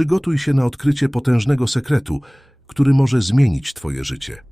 Przygotuj się na odkrycie potężnego sekretu, który może zmienić Twoje życie.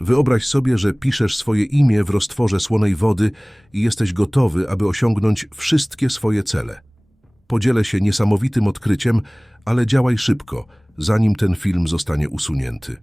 Wyobraź sobie, że piszesz swoje imię w roztworze słonej wody i jesteś gotowy, aby osiągnąć wszystkie swoje cele. Podzielę się niesamowitym odkryciem, ale działaj szybko, zanim ten film zostanie usunięty.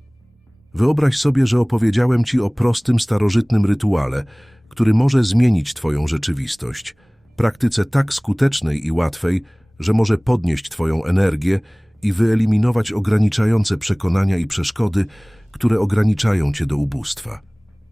Wyobraź sobie, że opowiedziałem Ci o prostym, starożytnym rytuale, który może zmienić Twoją rzeczywistość. Praktyce tak skutecznej i łatwej, że może podnieść Twoją energię i wyeliminować ograniczające przekonania i przeszkody, które ograniczają Cię do ubóstwa.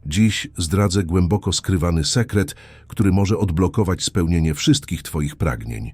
Dziś zdradzę głęboko skrywany sekret, który może odblokować spełnienie wszystkich Twoich pragnień.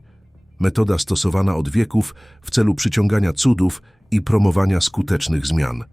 Metoda stosowana od wieków w celu przyciągania cudów i promowania skutecznych zmian.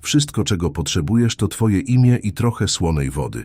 Wszystko, czego potrzebujesz, to Twoje imię i trochę słonej wody.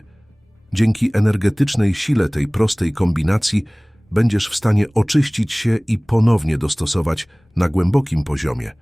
Dzięki energetycznej sile tej prostej kombinacji będziesz w stanie oczyścić się i ponownie dostosować na głębokim poziomie.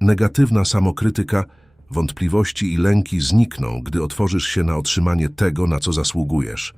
Negatywna samokrytyka, wątpliwości i lęki znikną, gdy otworzysz się na otrzymanie tego, na co zasługujesz.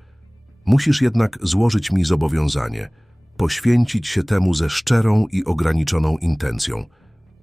Musisz jednak złożyć mi zobowiązanie, poświęcić się temu ze szczerą i ograniczoną intencją.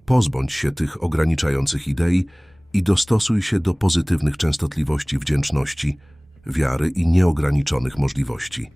Pozbądź się tych ograniczających idei i dostosuj się do pozytywnych częstotliwości wdzięczności, wiary i nieograniczonych możliwości.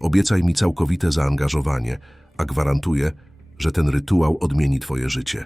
Obiecaj mi całkowite zaangażowanie, a gwarantuję, że ten rytuał odmieni Twoje życie.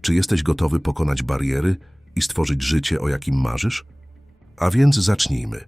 Czy jesteś gotowy pokonać bariery i stworzyć życie, o jakim marzysz? A więc zacznijmy.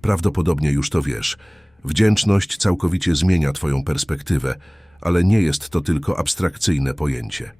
Prawdopodobnie już to wiesz. Wdzięczność całkowicie zmienia Twoją perspektywę, ale nie jest to tylko abstrakcyjne pojęcie.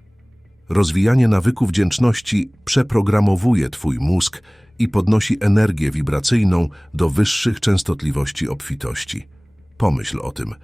Rozwijanie nawyku wdzięczności przeprogramowuje Twój mózg i podnosi energię wibracyjną do wyższych częstotliwości obfitości. Pomyśl o tym.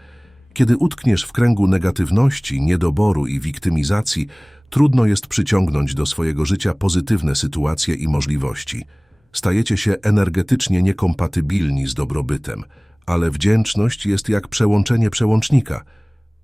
Kiedy utkniesz w kręgu negatywności, niedoboru i wiktymizacji, trudno jest przyciągnąć do swojego życia pozytywne sytuacje i możliwości. Stajecie się energetycznie niekompatybilni z dobrobytem, ale wdzięczność jest jak przełączenie przełącznika.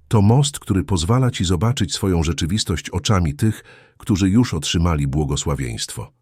To most, który pozwala ci zobaczyć swoją rzeczywistość oczami tych, którzy już otrzymali błogosławieństwo.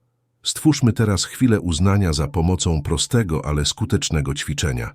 Stwórzmy teraz chwilę uznania za pomocą prostego, ale skutecznego ćwiczenia.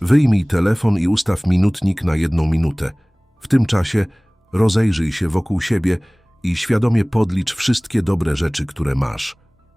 Wyjmij telefon i ustaw minutnik na jedną minutę. W tym czasie rozejrzyj się wokół siebie i świadomie podlicz wszystkie dobre rzeczy, które masz.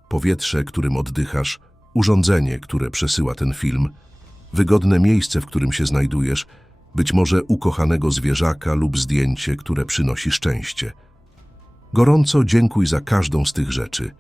Powietrze, którym oddychasz, urządzenie, które przesyła ten film, wygodne miejsce, w którym się znajdujesz, być może ukochanego zwierzaka lub zdjęcie, które przynosi szczęście. Gorąco dziękuj za każdą z tych rzeczy.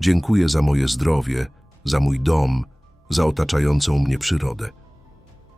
Dziękuję za moje zdrowie, za mój dom, za otaczającą mnie przyrodę.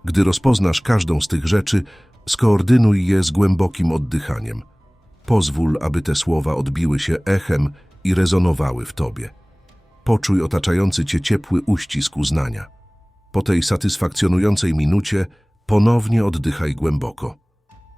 Gdy rozpoznasz każdą z tych rzeczy, skoordynuj je z głębokim oddychaniem. Pozwól, aby te słowa odbiły się echem i rezonowały w tobie. Poczuj otaczający cię ciepły uścisk uznania. Po tej satysfakcjonującej minucie ponownie oddychaj głęboko.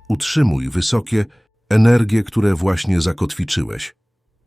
Utrzymuj wysokie energie, które właśnie zakotwiczyłeś.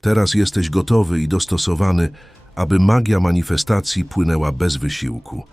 Teraz jesteś gotowy i dostosowany, aby magia manifestacji płynęła bez wysiłku.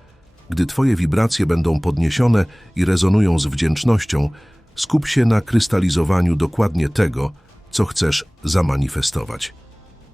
Gdy Twoje wibracje będą podniesione i rezonują z wdzięcznością, skup się na krystalizowaniu dokładnie tego, co chcesz zamanifestować.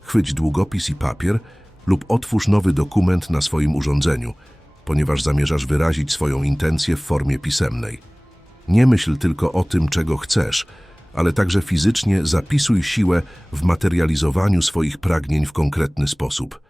Chwyć długopis i papier lub otwórz nowy dokument na swoim urządzeniu, ponieważ zamierzasz wyrazić swoją intencję w formie pisemnej. Nie myśl tylko o tym, czego chcesz, ale także fizycznie zapisuj siłę w materializowaniu swoich pragnień w konkretny sposób.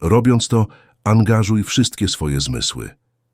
Robiąc to, angażuj wszystkie swoje zmysły.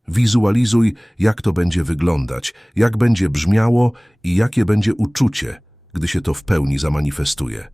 Wizualizuj, jak to będzie wyglądać, jak będzie brzmiało i jakie będzie uczucie, gdy się to w pełni zamanifestuje.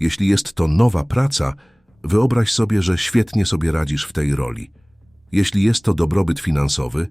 Jeśli jest to nowa praca, wyobraź sobie, że świetnie sobie radzisz w tej roli. Jeśli jest to dobrobyt finansowy,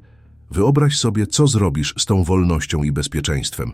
wyobraź sobie, co zrobisz z tą wolnością i bezpieczeństwem.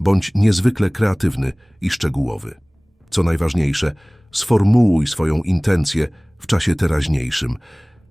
Bądź niezwykle kreatywny i szczegółowy. Co najważniejsze, sformułuj swoją intencję w czasie teraźniejszym,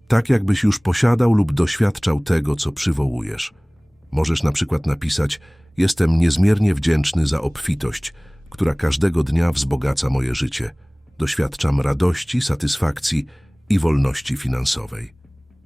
tak jakbyś już posiadał lub doświadczał tego, co przywołujesz. Możesz na przykład napisać: Jestem niezmiernie wdzięczny za obfitość, która każdego dnia wzbogaca moje życie. Doświadczam radości, satysfakcji i wolności finansowej.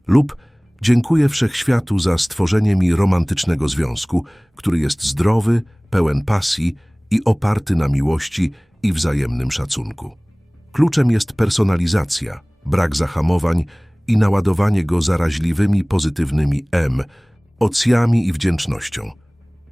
Lub dziękuję wszechświatu za stworzenie mi romantycznego związku, który jest zdrowy, pełen pasji i oparty na miłości i wzajemnym szacunku. Kluczem jest personalizacja, brak zahamowań i naładowanie go zaraźliwymi, pozytywnymi M, ocjami i wdzięcznością.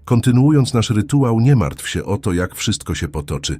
Kontynuując nasz rytuał, nie martw się o to, jak wszystko się potoczy.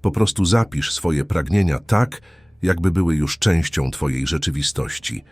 Po prostu zapisz swoje pragnienia tak, jakby były już częścią Twojej rzeczywistości.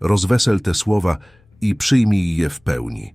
Rozwesel te słowa i przyjmij je w pełni.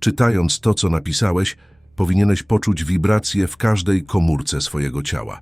Czytając to, co napisałeś, powinieneś poczuć wibracje w każdej komórce swojego ciała.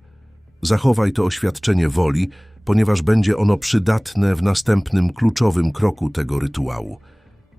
Zachowaj to oświadczenie woli, ponieważ będzie ono przydatne w następnym kluczowym kroku tego rytuału.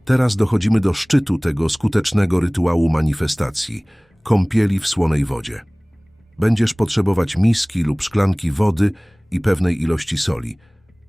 Teraz dochodzimy do szczytu tego skutecznego rytuału manifestacji kąpieli w słonej wodzie. Będziesz potrzebować miski lub szklanki wody i pewnej ilości soli.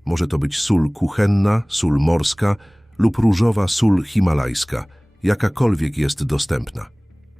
Może to być sól kuchenna, sól morska lub różowa sól himalajska, jakakolwiek jest dostępna.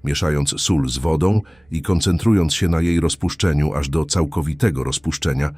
Mieszając sól z wodą i koncentrując się na jej rozpuszczeniu aż do całkowitego rozpuszczenia,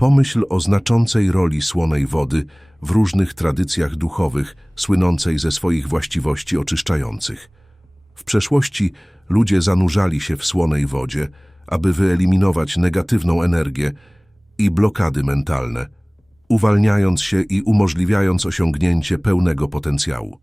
pomyśl o znaczącej roli słonej wody w różnych tradycjach duchowych, słynącej ze swoich właściwości oczyszczających. W przeszłości ludzie zanurzali się w słonej wodzie, aby wyeliminować negatywną energię i blokady mentalne, uwalniając się i umożliwiając osiągnięcie pełnego potencjału.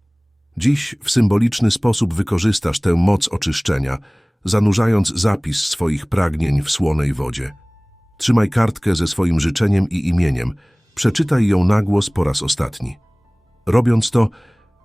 Dziś w symboliczny sposób wykorzystasz tę moc oczyszczenia, zanurzając zapis swoich pragnień w słonej wodzie. Trzymaj kartkę ze swoim życzeniem i imieniem, przeczytaj ją na głos po raz ostatni. Robiąc to,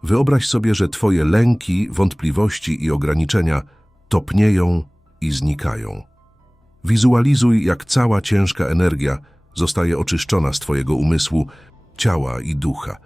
wyobraź sobie, że twoje lęki, wątpliwości i ograniczenia topnieją i znikają. Wizualizuj, jak cała ciężka energia zostaje oczyszczona z twojego umysłu, ciała i ducha.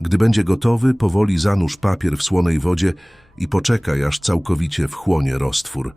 Gdy będzie gotowy, powoli zanurz papier w słonej wodzie i poczekaj, aż całkowicie wchłonie roztwór.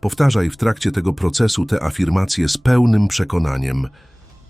Powtarzaj w trakcie tego procesu te afirmacje z pełnym przekonaniem.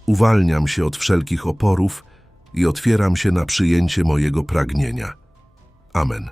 Uwalniam się od wszelkich oporów i otwieram się na przyjęcie mojego pragnienia. Amen.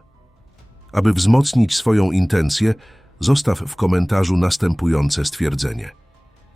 Aby wzmocnić swoją intencję, zostaw w komentarzu następujące stwierdzenie.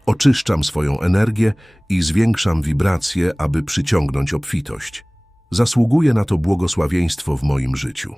Oczyszczam swoją energię i zwiększam wibracje, aby przyciągnąć obfitość. Zasługuję na to błogosławieństwo w moim życiu.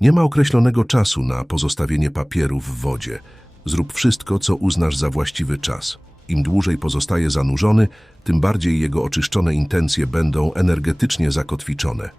Nie ma określonego czasu na pozostawienie papieru w wodzie. Zrób wszystko, co uznasz za właściwy czas. Im dłużej pozostaje zanurzony, tym bardziej jego oczyszczone intencje będą energetycznie zakotwiczone.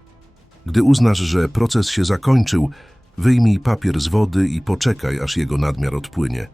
Gdy uznasz, że proces się zakończył, wyjmij papier z wody i poczekaj, aż jego nadmiar odpłynie.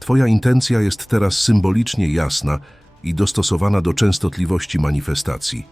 Twoja intencja jest teraz symbolicznie jasna i dostosowana do częstotliwości manifestacji.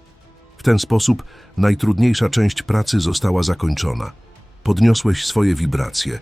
W ten sposób najtrudniejsza część pracy została zakończona. Podniosłeś swoje wibracje,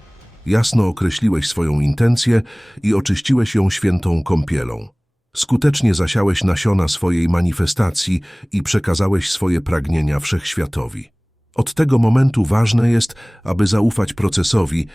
jasno określiłeś swoją intencję i oczyściłeś ją świętą kąpielą. Skutecznie zasiałeś nasiona swojej manifestacji i przekazałeś swoje pragnienia wszechświatowi. Od tego momentu ważne jest, aby zaufać procesowi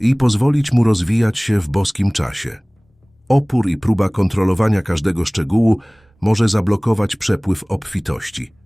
i pozwolić mu rozwijać się w boskim czasie. Opór i próba kontrolowania każdego szczegółu może zablokować przepływ obfitości.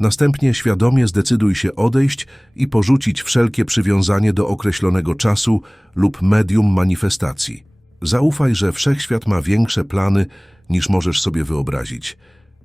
Następnie świadomie zdecyduj się odejść i porzucić wszelkie przywiązanie do określonego czasu lub medium manifestacji. Zaufaj, że wszechświat ma większe plany niż możesz sobie wyobrazić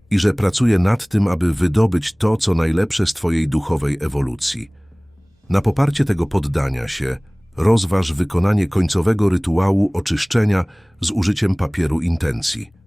i że pracuje nad tym, aby wydobyć to, co najlepsze z Twojej duchowej ewolucji. Na poparcie tego poddania się, rozważ wykonanie końcowego rytuału oczyszczenia z użyciem papieru intencji.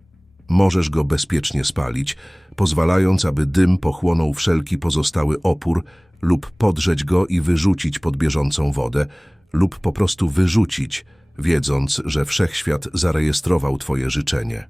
Możesz go bezpiecznie spalić, pozwalając, aby dym pochłonął wszelki pozostały opór lub podrzeć go i wyrzucić pod bieżącą wodę, lub po prostu wyrzucić, wiedząc, że wszechświat zarejestrował Twoje życzenie.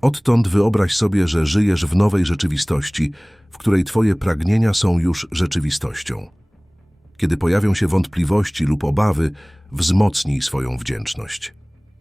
Odtąd wyobraź sobie, że żyjesz w nowej rzeczywistości, w której Twoje pragnienia są już rzeczywistością. Kiedy pojawią się wątpliwości lub obawy, wzmocnij swoją wdzięczność.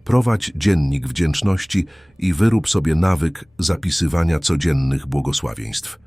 Prowadź dziennik wdzięczności i wyrób sobie nawyk zapisywania codziennych błogosławieństw.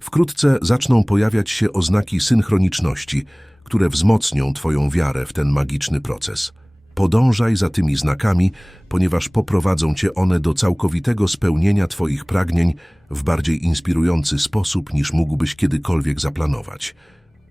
Wkrótce zaczną pojawiać się oznaki synchroniczności, które wzmocnią Twoją wiarę w ten magiczny proces. Podążaj za tymi znakami, ponieważ poprowadzą Cię one do całkowitego spełnienia Twoich pragnień w bardziej inspirujący sposób, niż mógłbyś kiedykolwiek zaplanować.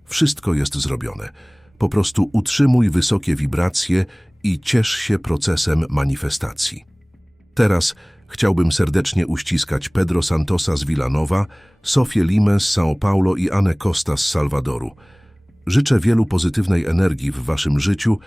Wszystko jest zrobione. Po prostu utrzymuj wysokie wibracje i ciesz się procesem manifestacji. Teraz chciałbym serdecznie uściskać Pedro Santosa z Villanowa, Sofię Limę z São Paulo i Anę Costa z Salwadoru. Życzę wielu pozytywnej energii w Waszym życiu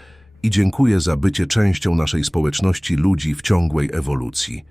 i dziękuję za bycie częścią naszej społeczności ludzi w ciągłej ewolucji.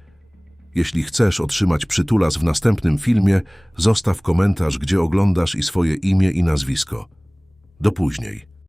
Jeśli chcesz otrzymać przytulas w następnym filmie, zostaw komentarz, gdzie oglądasz i swoje imię i nazwisko. Do później.